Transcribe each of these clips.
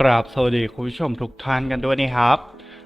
กราบสวัสดีคุณผู้ชมทุกท่านกันด้วยนะครับ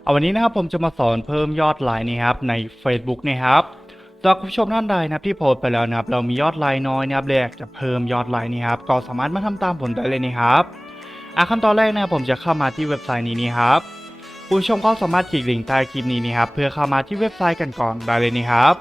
เอาวันนี้นะครับผมจะมาสอนเพิ่มยอดไลน์นะครับใน Facebook นะครับสำหรับคุณผู้ชมท่านใดนะครับที่โพสไปแล้วนะครับเรามียอดไลน์น้อยนะครับเลยอยากจะเพิ่มยอดไลน์นะครับก็สามารถมาทำตามผมได้เลยนะครับอะขั้นตอนแรกนะครับผมจะเข้ามาที่เว็บไซต์นี้นะครับคุณผู้ชมก็สามารถคลิกลิงก์ใต้คลิปนี้นะครับเพื่อเข้ามาที่เว็บไซต์กันก่อนได้เลยนะครับ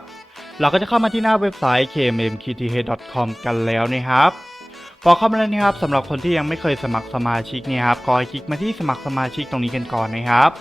เราก็จะเข้ามาที่หน้าเว็บไซต์ kmmkth.com กันแล้วนะครับ พอเข้ามาแล้วนะครับสำหรับคนที่ยังไม่เคยสมัครสมาชิกเนี่ยครับก็ให้คลิกมาที่สมัครสมาชิกตรงนี้กันก่อนนะครับ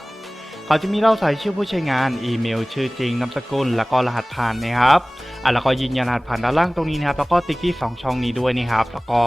เขาจะมีเราใส่ชื่อผู้ใช้งานอีเมล ชื่อจริงนามสกุล แล้วก็รหัสผ่านนะครับอะแล้วก็ยืนยันรหัสผ่านด้านล่างตรงนี้นะครับแล้วก็ติ๊กที่ 2 ช่องนี้ด้วยนะครับ แล้วก็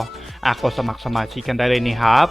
อะกดสมัครสมาชิกกันได้เลยนะครับ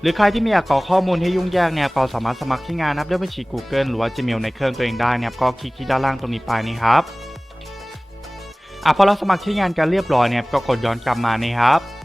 หรือใครที่ไม่อยากกรอกข้อมูลให้ยุ่งยากเนี่ยก็สามารถสมัครที่งานนะครับด้วยบัญชี Google หรือว่า Gmail ในเครื่องตัวเองได้นะครับก็คลิกที่ด้านล่างตรงนี้ไปนะครับอะพอเราสมัครที่งานกันเรียบร้อยเนี่ยก็กดย้อนกลับมานะครับ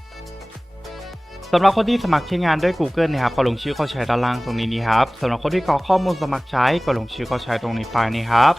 สำหรับคนที่สมัครใช้งานด้วย Google นะครับก็ลงชื่อเข้าใช้ด้านล่างตรงนี้นี่ครับสำหรับคนที่กรอกข้อมูลสมัครใช้ก็ลงชื่อเข้าใช้ตรงนี้ไปนี่ครับ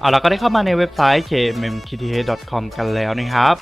เอาเราก็ได้เข้ามาในเว็บไซต์ kmmkth.com กันแล้วนะครับ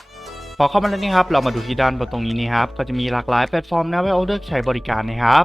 พอเข้ามาแล้วนี่ครับ เรามาดูที่ด้านบนตรงนี้นี่ครับ ก็จะมีหลากหลายแพลตฟอร์มนะให้เราเลือกใช้บริการนะครับ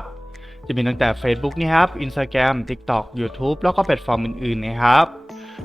จะมีตั้งแต่ Facebook นี่ครับ Instagram TikTok YouTube แล้วก็แพลตฟอร์มอื่นๆนะครับ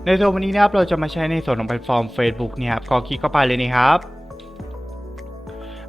ในส่วนวันนี้นะครับเราจะมาใช้ในส่วนของแพลตฟอร์ม Facebook เนี่ครับก็คลิกเข้าไปเลยนะครับ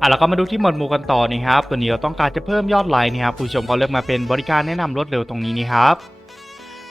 อะเราก็มาดูที่หมวดหมู่กันต่อนะครับตัวนี้เราต้องการจะเพิ่มยอดไลน์นะครับผู้ชมก็เลือกมาเป็นบริการแนะนำรวดเร็วตรงนี้นี่ครับ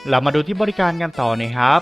เรามาดูที่บริการกันต่อนะครับ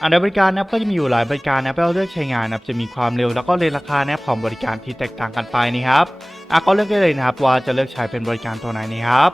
อันในบริการนับก็จะมีอยู่หลายบริการนับให้เราเลือกใช้งานนับจะมีความเร็วแล้วก็เรทราคานะครับของบริการที่แตกต่างกันไปนะครับอะก็เลือกได้เลยนะครับว่าจะเลือกใช้เป็นบริการตัวไหนนะครับ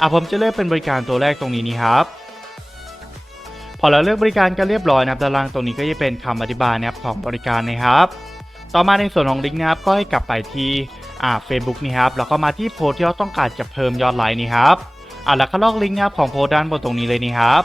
อะผมจะเลือกเป็นบริการตัวแรกตรงนี้นี่ครับพอเราเลือกบริการกันเรียบร้อยนะครับด้านล่างตรงนี้ก็จะเป็นคำอธิบายนะครับของบริการนะครับ ต่อมาในส่วนของลิงก์นะครับก็ให้กลับไปที่อ่า Facebook นี่ครับแล้วก็มาที่โพสที่เราต้องการจะเพิ่มยอดไลค์นี่ครับอ่าแล้วก็ลอกลิงก์นะครับของโพสด้านบนตรงนี้เลยนี่ครับ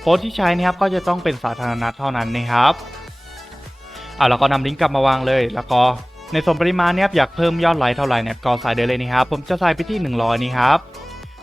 โพสที่ใช้นะครับก็จะต้องเป็นสาธารณะเท่านั้นนะครับอ่าแล้วก็นำลิงก์กลับมาวางเลย แล้วก็ในส่วนปริมาณเนี่ยอยากเพิ่มยอดไลค์เท่าไหร่เนี่ยก็ใส่ได้เลยนี่ครับผมจะใส่ไปที่ 100 นี่ครับ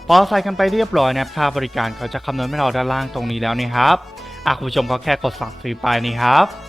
พอใส่กันไปเรียบร้อยนะครับค่าบริการเขาจะคำนวณให้เราด้านล่างตรงนี้แล้วนี่ครับอะคุณผู้ชมก็แค่กดสั่งซื้อไปนี่ครับ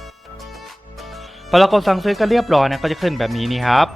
พอเรากดสั่งซื้อก็เรียบร้อยนะก็จะขึ้นแบบนี้นี่ครับ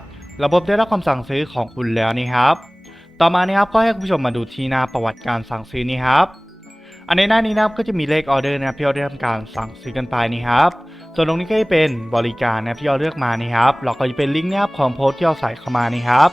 ระบบได้รับคำสั่งซื้อของคุณแล้วนี่ครับ ต่อมานี่ครับก็ให้คุณผู้ชมมาดูที่หน้าประวัติการสั่งซื้อนี่ครับ อันในหน้านี้นะครับก็จะมีเลขออเดอร์นะครับที่เราได้ทำการสั่งซื้อกันไปนี่ครับ ส่วนตรงนี้ก็จะเป็นบริการนะครับที่เราเลือกมานี่ครับเราก็จะเป็นลิงก์นะครับของโพสต์ที่เราใส่เข้ามานี่ครับ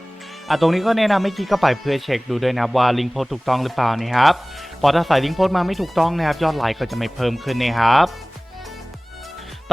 อะตรงนี้ก็แนะนำให้คลิกเข้าไปเพื่อเช็คดูด้วยนะว่าลิงก์โพสถูกต้องหรือเปล่านี่ครับพอถ้าใส่ลิงก์โพสมาไม่ถูกต้องนะครับยอดไลค์ก็จะไม่เพิ่มขึ้นนะครับ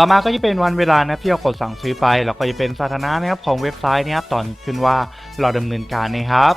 ต่อมาก็จะเป็นวันเวลานะที่เรากดสั่งซื้อไป แล้วก็จะเป็นสถานะนะครับของเว็บไซต์นะครับตอนขึ้นว่าเราดำเนินการนะครับ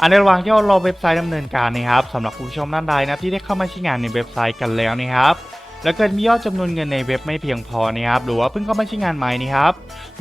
อันในระหว่างที่เรารอเว็บไซต์ดำเนินการนะครับสำหรับผู้ชมท่านใดนะที่ได้เข้ามาใช้งานในเว็บไซต์กันแล้วนะครับแล้วเกิดมียอดจำนวนเงินในเว็บไม่เพียงพอนะครับหรือว่าเพิ่งเข้ามาใช้งานใหม่นี่ครับ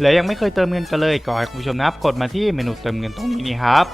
และยังไม่เคยเติมเงินกันเลยก็ให้คุณผู้ชมนะครับกดมาที่เมนูเติมเงินตรงนี้นี่ครับ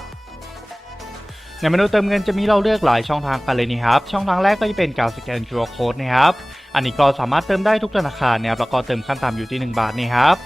ในเมนูเติมเงินจะมีเราเลือกหลายช่องทางกันเลยนี่ครับ ช่องทางแรกก็จะเป็นการสแกน QR Code นะครับ อันนี้ก็สามารถเติมได้ทุกธนาคารนะครับแล้วก็เติมขั้นต่ำอยู่ที่ 1 บาทนี่ครับ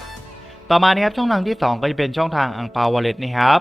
ต่อมานี่ครับช่องทางที่ 2 ก็จะเป็นช่องทางอังเปาวอลเล็ตนี่ครับ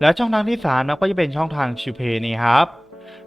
และช่องทางที่3นะก็จะเป็นช่องทางชิวเพย์นี่ครับ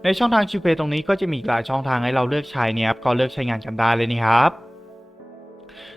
ในช่องทางชิวเพย์ตรงนี้ก็จะมีหลายช่องทางให้เราเลือกใช้เนี่ยครับก็เลือกใช้งานกันได้เลยนี่ครับ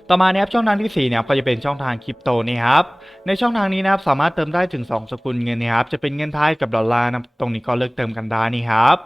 ต่อมาเนี่ยครับช่องทางที่4เนี่ยครับก็จะเป็นช่องทางคริปโตนี่ครับในช่องทางนี้นะครับสามารถเติมได้ถึง 2 สกุลเงินนะครับจะเป็นเงินไทยกับดอลลาร์นะตรงนี้ก็เลือกเติมกันได้นี่ครับ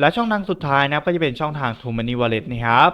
และช่องทางสุดท้ายนะครับก็จะเป็นช่องทาง True Money Wallet นะครับ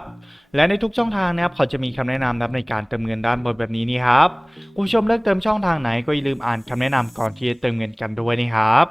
และในทุกช่องทางนะครับเขาจะมีคำแนะนำนะครับในการเติมเงินด้านบนแบบนี้นี่ครับคุณผู้ชมเลือกเติมช่องทางไหนก็อย่าลืมอ่านคำแนะนำก่อนที่จะเติมเงินกันด้วยนี่ครับ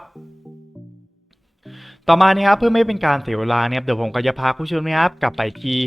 ต่อมานี่ครับเพื่อไม่เป็นการเสียเวลาเนี่ยเดี๋ยวผมก็จะพาคุณผู้ชมนะครับกลับไปที่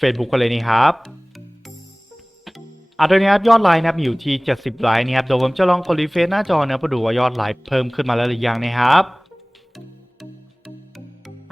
Facebook กันเลยนี่ครับอะตอนนี้ครับยอดไลน์นะครับอยู่ที่ 70 ไลน์นะครับเดี๋ยวผมจะลองกดรีเฟรชหน้าจอนะครับเพื่อดูว่ายอดไลน์เพิ่มขึ้นมาแล้วหรือยังนะครับ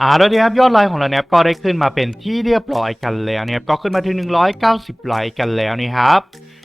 อ่าตอนนี้ครับยอดไลน์ของเราเนี่ยก็ได้ขึ้นมาเป็นที่เรียบร้อยกันแล้วเนี่ยก็ขึ้นมาถึง 190 ไลค์กันแล้วนี่ครับ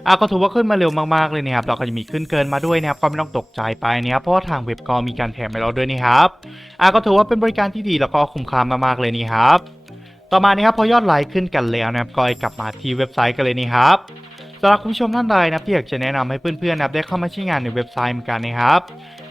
อะก็ถือว่าขึ้นมาเร็วมากๆเลยนะครับเราก็จะมีขึ้นเกินมาด้วยนะครับก็ไม่ต้องตกใจไปนะครับเพราะทางเว็บก็มีการแถมให้เราด้วยนี่ครับอะก็ถือว่าเป็นบริการที่ดีแล้วก็คุ้มค่ามากๆเลยนี่ครับต่อมานี่ครับพอยอดไลค์ขึ้นกันแล้วนะครับก็กลับมาที่เว็บไซต์กันเลยนี่ครับสำหรับคุณผู้ชมท่านใดนะที่อยากจะแนะนำให้เพื่อนๆนะได้เข้ามาใช้งานในเว็บไซต์เหมือนกันนะครับ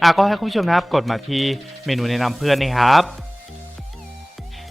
อะก็ให้คุณผู้ชมนะครับกดมาที่เมนูแนะนำเพื่อนนะครับ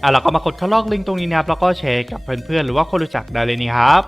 อะเราก็มากดเข้าลอกลิงก์ตรงนี้นะครับแล้วก็แชร์กับเพื่อนๆหรือว่าคนรู้จักได้เลยนี่ครับ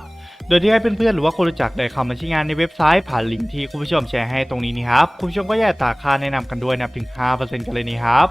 โดยที่ให้เพื่อนๆหรือว่าคนรู้จักได้เข้ามาใช้งานในเว็บไซต์ผ่านลิงก์ที่คุณผู้ชมแชร์ให้ตรงนี้นี่ครับคุณผู้ชมก็อย่าตาค่าแนะนำกันด้วยนับถึง 5%กันเลยนี่ครับ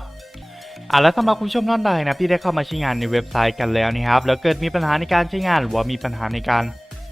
อะแล้วสำหรับคุณผู้ชมท่านใดนะที่ได้เข้ามาใช้งานในเว็บไซต์กันแล้วนี่ครับแล้วเกิดมีปัญหาในการใช้งานหรือว่ามีปัญหาในการ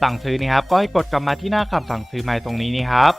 สั่งซื้อนี่ครับก็ให้กดกลับมาที่หน้าคำสั่งซื้อใหม่ตรงนี้นี่ครับ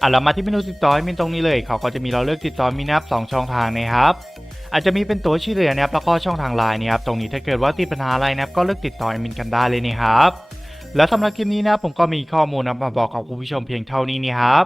อะแล้วมาที่เมนูติดต่อมีตรงนี้เลย เขาก็จะมีเราเลือกติดต่อมีนะครับสองช่องทางนะครับ อาจจะมีเป็นตัวชื่อเรือนะครับแล้วก็ช่องทางไลน์นะครับตรงนี้ถ้าเกิดว่าติดปัญหาอะไรนะครับก็เลือกติดต่อแอดมินกันได้เลยนะครับและสำหรับคลิปนี้นะผมก็มีข้อมูลนะมาบอกกับคุณผู้ชมเพียงเท่านี้นี่ครับ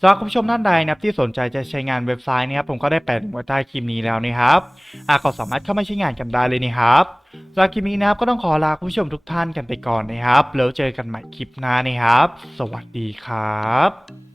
สำหรับคุณผู้ชมท่านใดนะที่สนใจจะใช้งานเว็บไซต์นะครับผมก็ได้แปะไว้ใต้คลิปนี้แล้วนะครับอะก็สามารถเข้ามาใช้งานกันได้เลยนี่ครับสำหรับคลิปนี้นะครับก็ต้องขอลาคุณผู้ชมทุกท่านกันไปก่อนนะครับแล้วเจอกันใหม่คลิปหน้านะครับ สวัสดีครับ